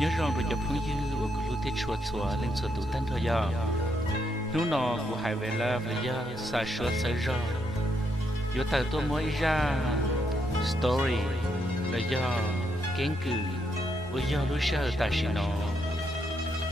nhớ rằng rồi chụp phong dư của cô lưu thế chùa chùa lên chùa tụ tan thôi ya nú nọ, của hai về là về giờ sa sửa sai giờ yo tại tôi mới ra, story là do kén cử với do lúc sau ta chỉ nó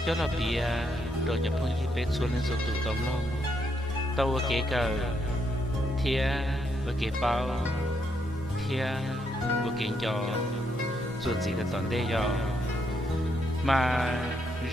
cho là bia rồi nhập phong dư bé xuống lên chùa tụ tông long tàu ở kế cờ, thia và kế bao, thia và kế cho dù gì là toàn đây do mà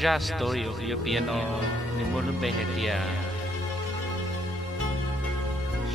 ra story của yo piano ni mo lumbe hetia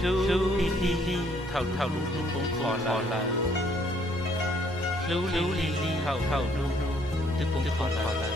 lu li li li thao thao lu lu bông khó là là lu lu li li thao thao lu lu tư bông khó là là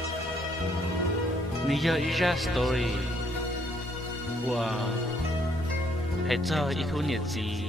ni yo ra story wa hay cho ít khu nhiệt gì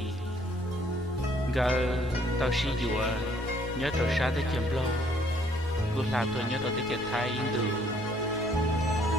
gờ tao sĩ dùa nhớ tao xa tới chấm lâu cứ là tôi nhớ tôi tới chơi thay yên từ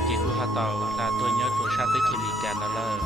chỉ cứ hà tàu là tôi nhớ tôi sa tới chơi mì cả nó lờ.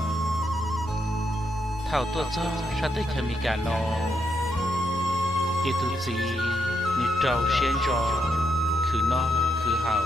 Thảo tôi cho sa tới chơi mì cả nó chỉ tôi gì như trâu sen rò, khử nó, khử hậu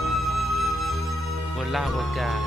vô la vô cả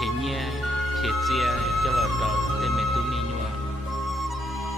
thế nhé thế chia, cho vào đầu để mẹ tôi mi nhua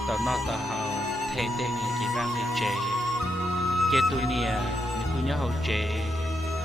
tàu nó tàu hậu thế để mình chỉ răng để chơi chơi tôi nè tu nhớ hậu trệ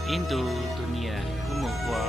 in tu tu nia ku mo wa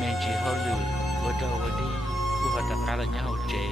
men chi ho lu wo do wo đi, ku ha ta ka la nhớ hậu trệ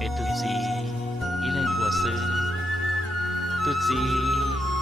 e tu gì i lên của sư tu gì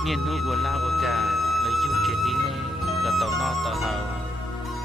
niên nu của la o cả là du trẻ tí nè là tàu no tàu hậu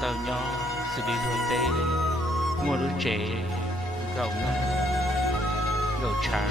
tàu nho sự đi luôn tê. Mua đứa trẻ, gạo ngon gạo trà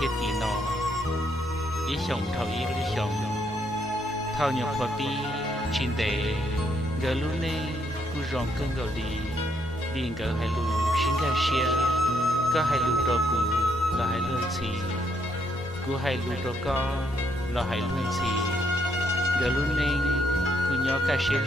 thiết tí nọ. Ý sống thầu ý lý sống thao nhập phở bi chín đề gờ lu nê cu rong cơn gờ đi đi gờ hai lu xin gờ xia có hai lu đồ cụ là hai lươn xì. Cu hai lu đồ co là hai lươn xì. Gờ lu nê cu nhỏ cá xia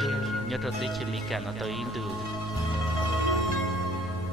nhớ đồ tới chân mi cả nó tới yên du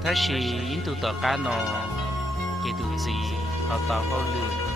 ta xì yên du tờ cá nó cái du gì họ tao họ lươn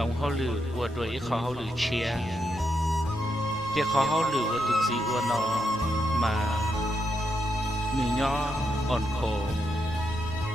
lòng hao lử của đuổi khó hao lử chia cái khó hao lử của tụt gì của nó mà người nhỏ ổn khổ.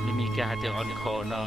Người mi cả thì ổn khổ nó.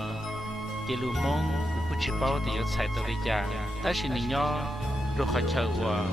Cái lù mong của cô chỉ bảo thì ở sai tao bây giờ ta chỉ người nhỏ rồi khó chờ của.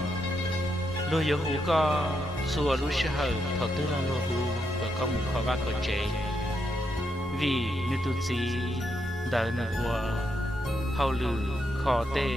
Lô yếu hú có xua lú sẽ hở thọ tư là lô hú và có một khó bác của chế. Vì như tụt gì đời nữa của hậu lử khó tê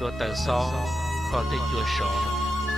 đồ tờ so khó tê chùa sổ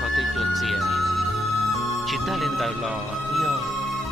khó tê chùa diện chỉ ta lên tàu lò yo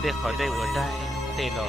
tê khỏi đây ở đây tê lò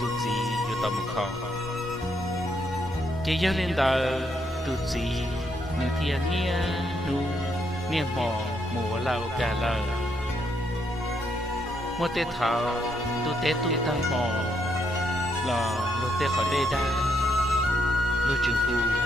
tụt gì yo tầm khó chỉ giờ lên tàu tụt gì nữ thiên nia nu nia mò mùa lao cả lờ một tê thảo tu tê tu tăng mò lò lô tê khỏi đây đây lô trường phu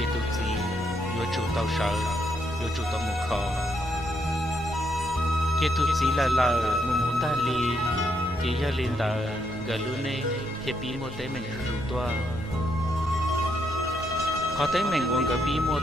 cái tụ gì yo tàu tàu cái tụ gì là là một muốn ta li cái giờ lên tờ gờ mình tua khó mình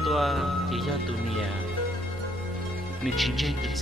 tua nia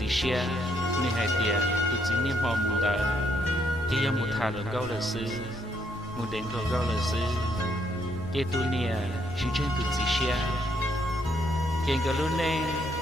xia nên hai tia tụ gì niệm họ muốn tờ cái giờ một thà rồi gấu là sư một đến rồi gấu là sư nia 是真不吉祥。见个路呢，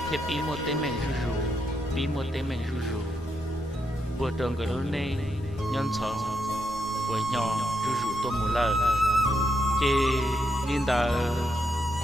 贴比莫得门叔叔，比莫得门叔叔。我等个路呢，nhân sống với nhỏ chú rủ tôi một lần chế nên đã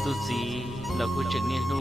tu sĩ là cô trực niên nu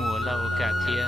mùa là cả thia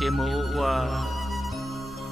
chế mô qua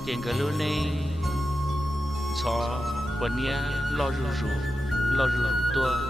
chế cái lối này cho bọn nia lo rủ rủ lo rủ rủ tôi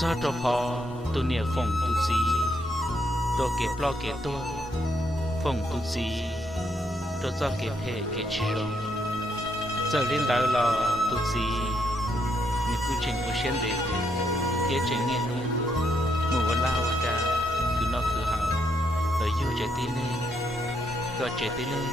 cho trò phò tu nịa phòng tu sĩ đồ kế plo kế tu, phòng tu sĩ đồ cho kế phê kế chi rong giờ lên đảo lò tu sĩ mi cu trình của sen để, kế trình nghe nu mùa lao cả cứ nó cứ hào. Ở du chạy tin lên gọi chạy tin lên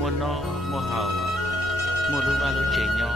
mua no mua hào. Mua lúa ba lu chạy nhau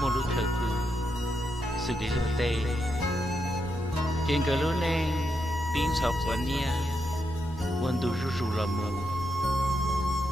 mua lu thở cứ sự đi lu tê trên cờ lô lên pin sọc của nia quân tù rú rú là mù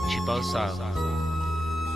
chỉ bao sao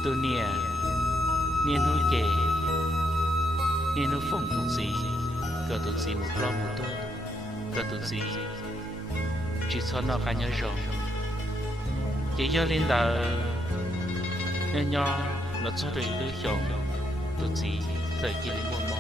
tu nia nia nuôi kề nia nuôi phong tu gì, cờ tu gì một lo một tôi cờ tu gì chỉ cho nó cả nhớ rồi chỉ cho lên đời nên nhỏ nó cho đời lưu hiểu tu gì, thời kỳ lên mùa mò.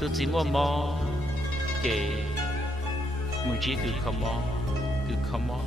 Tu gì mùa mò kể muốn chỉ từ không mò từ không mò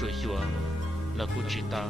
rồi chùa là cô chị ta.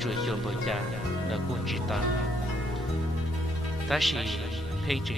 Rồi chùa bởi cha là cô chị ta. Ta chỉ thấy chỉ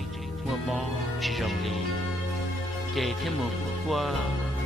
mua mò chỉ rộng đi. Kể thêm một bước qua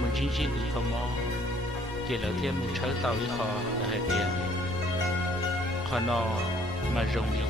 muốn chỉ chỉ từ không mò kể là thêm một trái tàu với họ là hai tiền họ nó mà rộng lý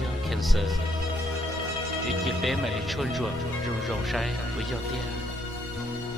do cancer thì chỉ bé mà để trôn ruột rồng rồng sai với do tiền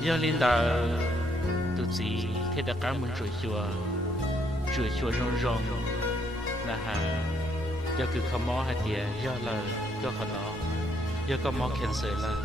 do linh đạo tụi gì thế đã cá mình rồi chùa rồi chùa rong rong là hà do cứ không mò hay tiền do là do họ nó do có mò cancer là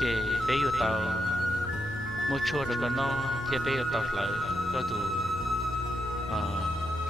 kể bé yêu tàu một chùa được có nó thì bé yêu tàu lại có tụ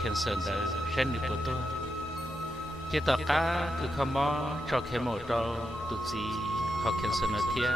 cancer đó sẽ được bộ tôi chế tao cá cứ không mò cho cái một trâu tụt gì họ cancer nó thiệt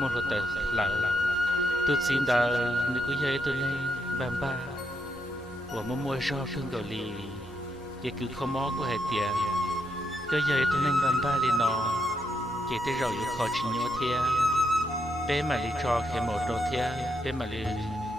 một lần tới lại tụt gì đó nếu cứ vậy tôi này bám ba và mua mua rau phương cầu lì chế cứ không mò của hệ tiền cái vậy tôi này bám ba liền nó chế tới rồi yêu khó chỉ nhớ thiệt bé mà đi cho cái một trâu thiệt bé mà đi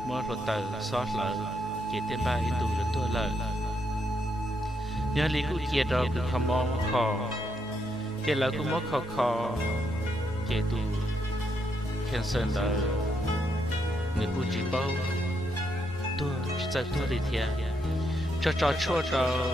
mua lần tới xót lợ chế tới ba ít tuổi là tôi lợ nhớ lý cũng chia đó cứ không mò khó cái là cũng mò khó khó cái tu khen sơn đó người cũng chỉ bao tu sẽ tu đi theo cho cho cho cho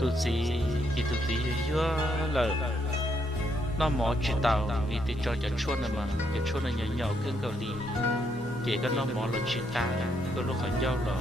tu gì thì tu gì yếu là nó mò chỉ tàu vì thì cho cho chua này mà. Cái chua này nhỏ nhỏ cứ cầu đi. Kể cái nó mò là chỉ ta cái lúc hắn giao là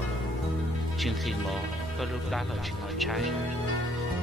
chuyện khi mò có lúc đó là chuyện nói trái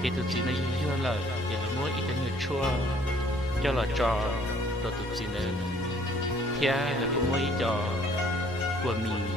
thì tụi chị nó yêu là mỗi ít người chua cho là trò rồi tự chị nó kia là cũng mỗi trò của mình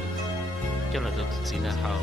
cho là tự chị nó hậu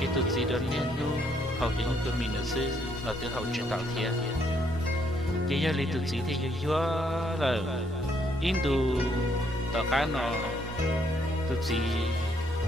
thì tự chị đó nên nu hậu cho những cái mình là sư là tự hậu chỉ tạo thiệt. Cái giờ tự chị thì yêu là in tụ tao cá nó tự chị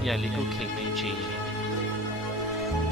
nhà lý cũng khen mình chỉ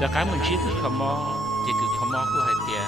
đã cái mình chỉ cứ không mò. Thì cứ không mò của hai tia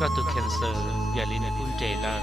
có tụ cancer nhà lý này cũng chạy là.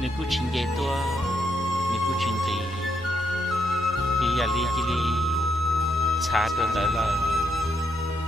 Nếu cũng chính dây tua nếu cũng chính gì thì nhà lý chỉ lý trả cho tới là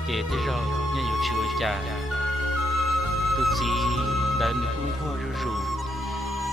kể tới rồi nhà yêu chiều cha tụ gì đã nếu cũng hoa rủ rủ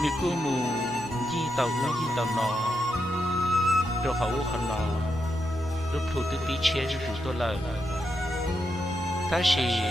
nếu cũng mù di tàu uống di tàu nọ rồi họ uống họ nọ lúc thủ tư bí chế rủ rủ tôi lời ta chỉ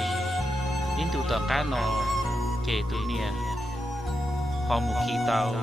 những tụ tờ cá nọ, kể tụ nia họ một khi tàu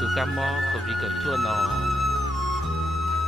tụ cá mò khẩu vị cỡ chua nọ.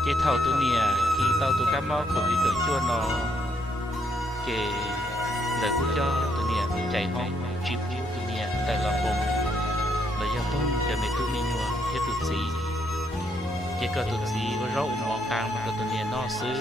Kể thầu tụ nia khi tàu tụ cá mò khẩu vị cỡ chua nọ, kể lời của cho tụ nia chạy hông chỉ phụ tụ nia tại lò bông lời giao thông cho mẹ tụ nia nhua cho tụ gì kể cả tụ gì có rau mò càng mà tụ nia nó xứ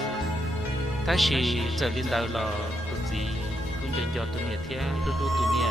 ta chỉ trở lên đầu là tụi gì cũng cho cho tụi nhẹ thế đôi đôi tụi nhẹ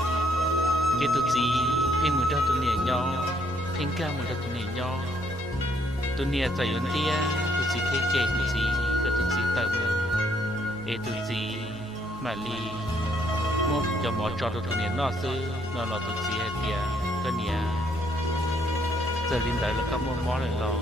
cái tụi gì phim mình cho tụi nhẹ nhỏ phim ca mình cho tụi nhẹ nhỏ. Tụi nhẹ chạy lên tia tụi gì thế chè tụi gì cái tụi gì tao mà ê tụi gì mà li mua cho bỏ cho tụi nhẹ nó sư nó là tụi gì hay tia cái nhẹ trở lên đầu là các món món này là lò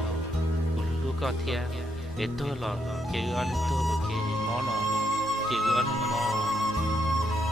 lúc có thế để tôi là cái ăn tôi chỉ ăn mò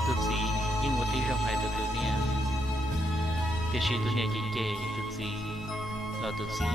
thực gì nhưng một tí trong hai được tự nhiên thì gì tôi nghe chỉ kể thực gì là thực gì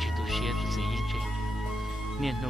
chỉ tôi share thực gì chỉ nên nô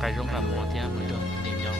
cái trong là mò thì mới được nên nhau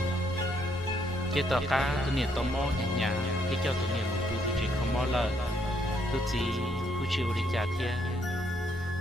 cái tờ cá tôi nghe to mò nhẹ nhàng, cái cho tôi nghe một thứ thì chỉ không mò là thực gì cũng chịu đi trả thiên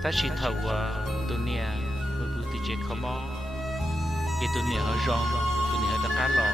ta chỉ thầu à, tôi nghe một thứ thì chỉ không mò. Cái tôi nghe hơi rong tôi cá lò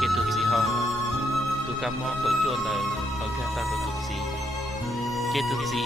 cái tôi gì họ tôi cá mò cỡ chuồn đời ở cái ta rồi tôi gì chế tu gì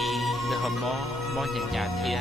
là họ mò mò nhà nhà thia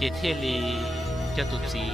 chế thia li cho tu gì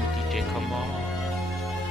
một tí chế không mò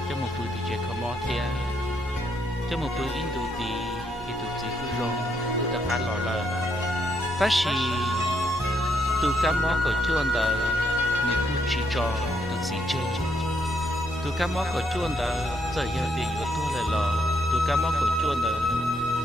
cho một tí chế không mò thia cho một bữa in tu tí chế tu gì cũng rong tu tập cá lò là ta chỉ tu cá mò của chuan đời người cũng chỉ cho tu gì chơi tu cá mò của chuan đã giờ giờ thì yếu tu lại lò. Tu cá mò của chuan đã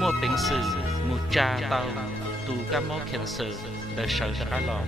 mua bình sử mu cha tàu tu cá mò khen sử đã sợ cho cá lò.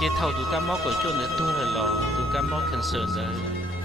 Chỉ thầu tu cá mò của chuan để tu lại lò. Tu cá mò khen sử để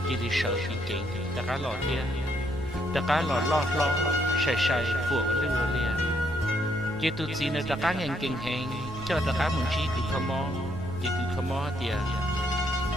chỉ đi sợ bị kiện, đã cá lò thế đã cá lò lót lót sai sai phủa lưu liền chỉ tu gì nữa đã cá ngành kinh hành cho đã cá muốn chi tu cá mò chỉ tu cá mò tiền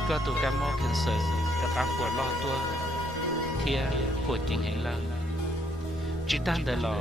có tu cá mò khen sử để cá phủa lo tua thiên phủa chính hành lần chỉ tan đời lò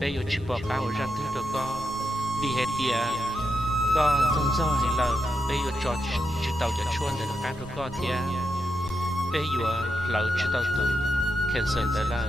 bây giờ chỉ bỏ cao ra thứ đồ co. Vì hết tia co dòng do hay là bây giờ cho chỉ tàu cho chuan để cá đồ co thia. Bây giờ lẩu chỉ tàu tự khen sơn đời là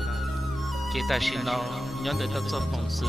chỉ ta xin nó nhớ đời tao cho phòng sư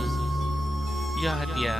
do hết tia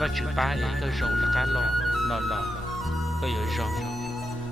và chỉ ba ấy có rộng là cá lò nó lò có giờ rộng.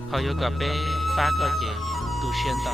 好有个被八个人都先到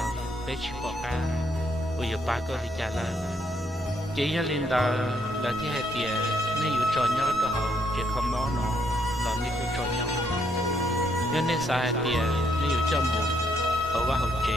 被去过安，我有八个的家了。这一领导那天还点，那有找鸟的好，这可毛呢，老那有找鸟。那那啥还点，那有叫母，好哇好这，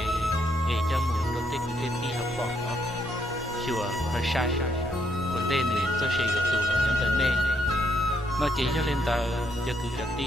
也叫母都得给这地和宝宝，是我和晒，我那女做些有度了，那的那。Nó chỉ cho lên tờ, giờ từ giờ đi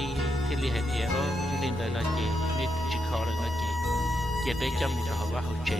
thì liên hệ địa đó lên tờ là chỉ nên chỉ khó là nó chỉ chỉ để cho mù hỗ trợ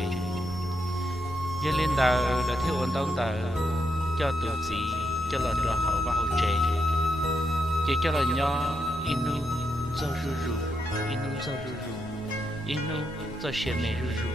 giờ lên tờ là thiếu ổn tông tờ, cho từ gì cho là cho họ vào hỗ trợ chỉ cho là nho inu do ru ru inu do ru ru inu do xe mẹ ru ru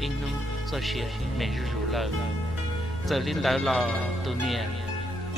inu do xe mẹ ru ru là giờ lên tờ là tụi nè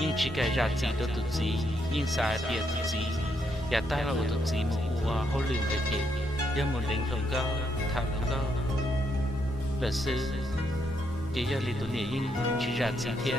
nhưng chỉ cái ra gì đó tụi gì nhưng sai biệt tụi gì và tay là tụi gì một ua hậu lưng cái gì giờ một lính không có thảo không có là sư chỉ do li tụi nhỉ nhưng chỉ ra gì thiên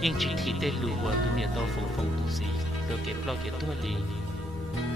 nhưng chỉ thì tên lù của tụi nhỉ to phồng phồng tụi gì rồi cái lo cái tua đi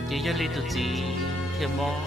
chỉ do li tụi gì thêm mò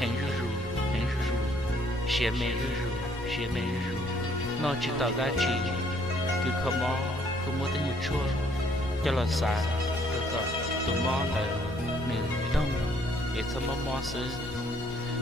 hẹn rù rù hẹn rù rù xe mẹ rù rù xe mẹ rù rù nó chỉ tạo ga chỉ cứ không mò không mua tới nhiều chua. Cho là xả rồi. Còn tụi mò là miền đông để cho mò mò xứ.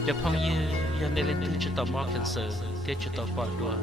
Cho phong như giờ nên lên từ cho tao mò cần sự cái cho tao bỏ đùa.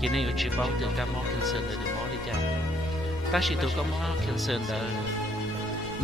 Chỉ nên ở chỉ bao từ cả mò cần sơn để mò đi chả ta chỉ tụ có mò cần sơn là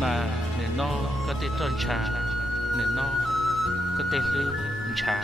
mà nên nó có tên tròn trà nên nó có tên lưu trà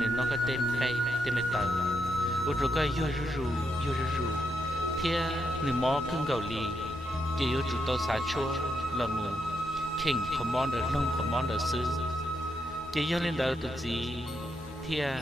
nên nó có tên cây tên mệt tờ. Ủa, rồi cái yo ru ru yo ru ru thế nên món cưng gầu lì chỉ yêu chủ tao xả chua là mù king có món được nông có món được sư chỉ yêu lên đầu tụi gì thế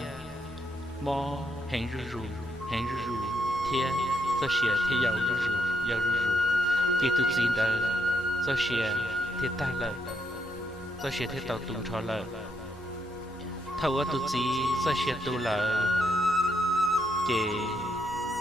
mò hẹn rù rù hẹn rù rù thế cho xìa thế giàu rù rù giàu rù rù. Chỉ tự gì đó cho xìa thế ta lờ cho xìa thế tàu tung cho lờ. Thầu ở tự gì cho xìa tu lờ chỉ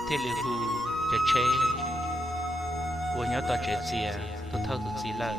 thế liệu hù chế chế của nhớ tàu chế chế Tôi thâu tự gì là,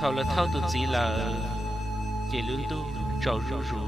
thâu là thâu tự gì là, chế lươn tu trầu rù rù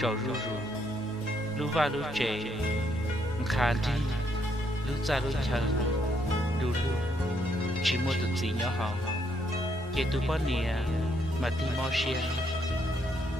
trầu rù rù lu va lu chế khá đi lu ra lu chờ đủ lu chỉ mua tụt gì nhớ họ chế tu bao nia mà tin mò xia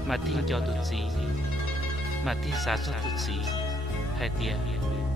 mà tin cho tụt gì mà tin xả cho được gì hay tiền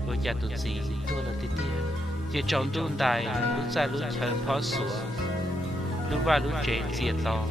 rồi nhà được gì tôi là tiền tiền chỉ chọn đun đài lu ra lu chờ phó sủa. Lu va lu chế diệt lo.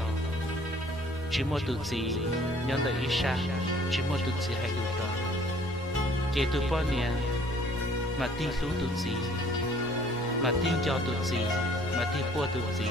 Chỉ mua được gì, nhân đời isha chỉ mua được gì hay được đó. Kể từ bao nhiêu mà tin xuống tụt gì? Mà tin cho tụt gì? Mà tin qua tụt gì?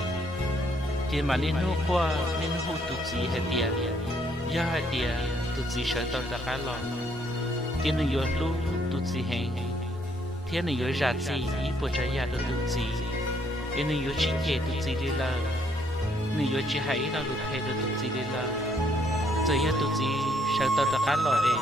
Chỉ mà nên hô qua, nên hô tụt gì hay tiền? Do hay tiền tụt gì sợ tao đã khá lo. Chỉ nên yếu lu tu chi hen thiên nên yếu ra chi ý bộ trái nhà được tu gì nên yếu chỉ kể tu chi đi la, nên yếu chỉ hay là lục hệ được tu gì đi la, giờ yếu tu chi sợ tao đã khá lo ấy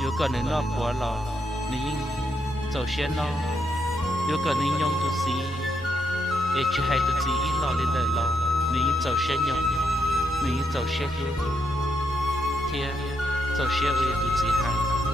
yếu còn nên lo của lò nên dầu xe lo yếu cả nên nhông tu chi e chỉ hay tu chi ít lo lên đời lo nên giàu xe nhông nên giàu xe luôn thế giàu xe ơi tu chi hay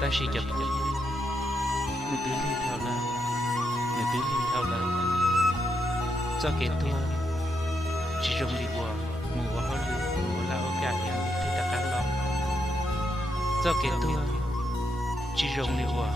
ta sẽ chập một đứa đi theo là một đứa đi theo là cho cái tua chỉ trong đi qua mùa hoa lưu mùa là ở cả nhà thì ta cá lo cho cái tua chỉ trong đi qua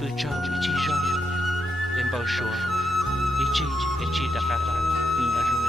bữa trâu chỉ rong em bảo số ý chí ý chí đã cá lo đi nhà rồi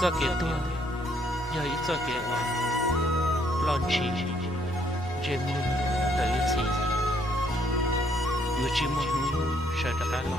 cho cái tua giờ ý cho cái qua lon chỉ chế mua tới gì yêu chỉ một nụ sợ đã cá lo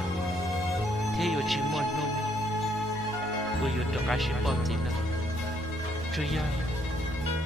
thế yêu chỉ một nụ vừa yêu được cá sĩ bỏ gì nữa chú ya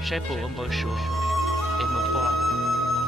sẽ bổ ông bảo số em một bỏ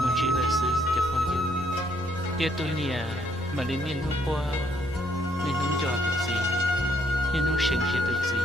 một chỉ là sự cho phong yên tiết tu nia mà lên niên hôm qua nên nung giò được gì nên nung sinh sẽ được gì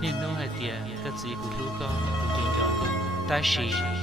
nên nung hai tiền cái gì của lúc con của chuyện giò ta chỉ ta chỉ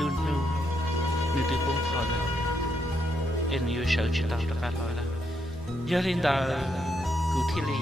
luôn luôn như tôi cũng khó là em yêu sợ chỉ tao được ăn lo là giờ lên ta cụ thi lì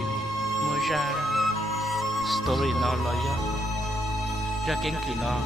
mua ra story no lo ya. Ra kiến no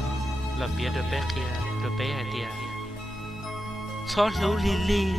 La là de được bé kia được bé hay tia. Cho hiểu li li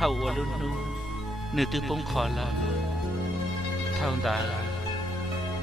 thầu wa luôn luôn như tôi cũng khó là thầu ta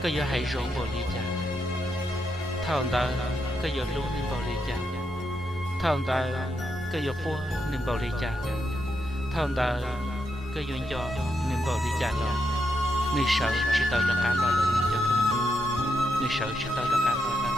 có giờ hãy rộn vào đi chả thầu ta cái giọt lúa nên vào đi chả thao ta cái giọt phố niệm bảo đi cha thao ta cái giọt cho niệm bảo đi cha lo người sợ chỉ tao là cá lo là cho không người sợ chỉ tao là cá lo là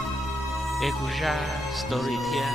e story kia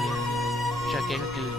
ra kén cư.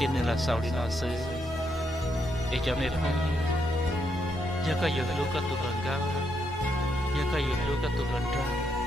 Cho nên là sau đi nó sư e cho mẹ phong giờ có giọt lúa có tụt lần cao giờ có giọt lúa có tụt lần ra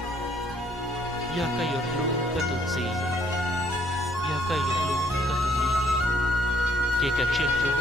luôn cái tụi mình kể cả chuyện luôn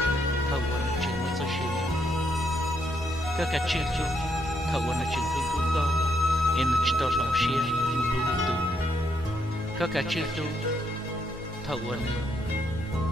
thầu quan chuyện mà cho chuyện các cả chuyện luôn thầu quan chuyện cũng cũng có em chỉ tao lòng xe một đôi đi tụ các cả chuyện luôn thầu quan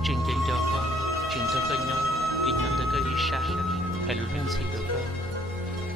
chuyện chuyện cho con, chuyện cho con nhau ít nhau tới cái đi xa hay luôn nhân được con.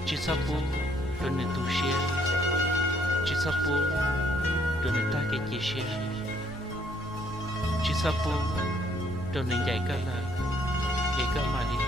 Chỉ sao bu rồi nên tu xe chỉ sao bu rồi nên ta cái chi sẻ chỉ sao bu rồi nên dạy cái là để cái mà đi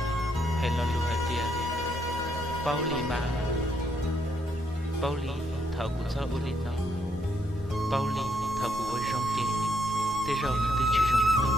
hay lo lu hạt tiền bao lì mà bao lì thảo của sa u lì nó bao lì thảo của ôi rong tiền để rong để chi rong nó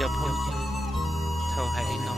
cho phong thảo hay nó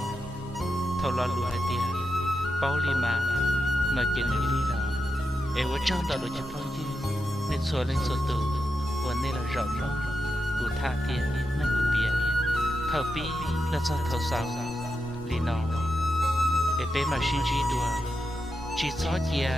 thảo lo lu hạt tiền bao lì mà nó chỉ nên đi là em ở trong tàu đồ cho phong chứ nên xóa lên xóa tử và nên là rộng rộng. Của tha tiền nên của bia thầu pi là sao thầu sao lì nó để bé mà xin chi đùa. Chỉ xóa chia,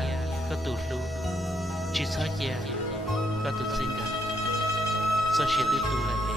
có tụ lu chỉ xóa chia, có tụ sinh cả. Sao sẽ tư tu lại.